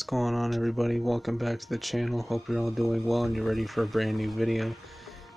What's going on everybody? Welcome back to the channel. Hope you're all doing well and you're ready for a brand new video.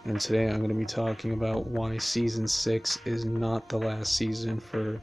And today I'm going to be talking about why Season 6 is not the last season for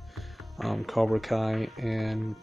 um, Cobra Kai and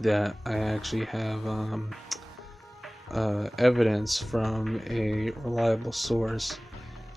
that I actually have um, uh, evidence from a reliable source.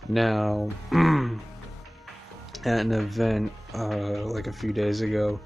Now, at an event uh, like a few days ago,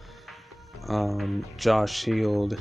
um, Josh Heald,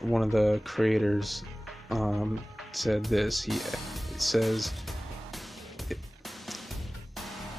one of the creators, um, said this. He says,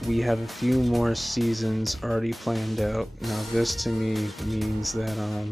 "We have a few more seasons already planned out." Now, this to me means that um,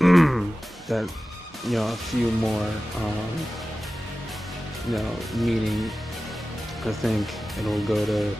that you know a few more, um, you know, meaning I think it'll go to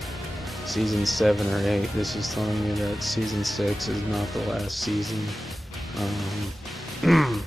season seven or eight. This is telling me that season six is not the last season. Um,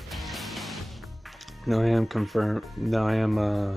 no, I am confirmed. No, I am uh,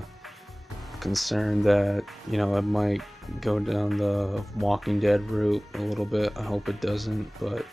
concerned that you know it might go down the Walking Dead route a little bit. I hope it doesn't, but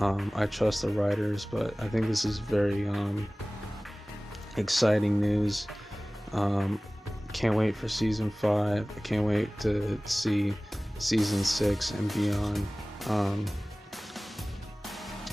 um, I trust the writers. But I think this is very um, exciting news. Um, can't wait for season five. I can't wait to see season six and beyond. Um,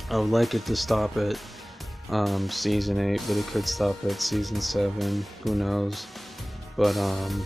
I would like it to stop at um, season eight, but it could stop at season seven. Who knows? But um,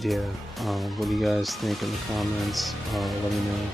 yeah. Um, what do you guys think in the comments? Uh, let me know,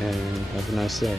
and have a nice day.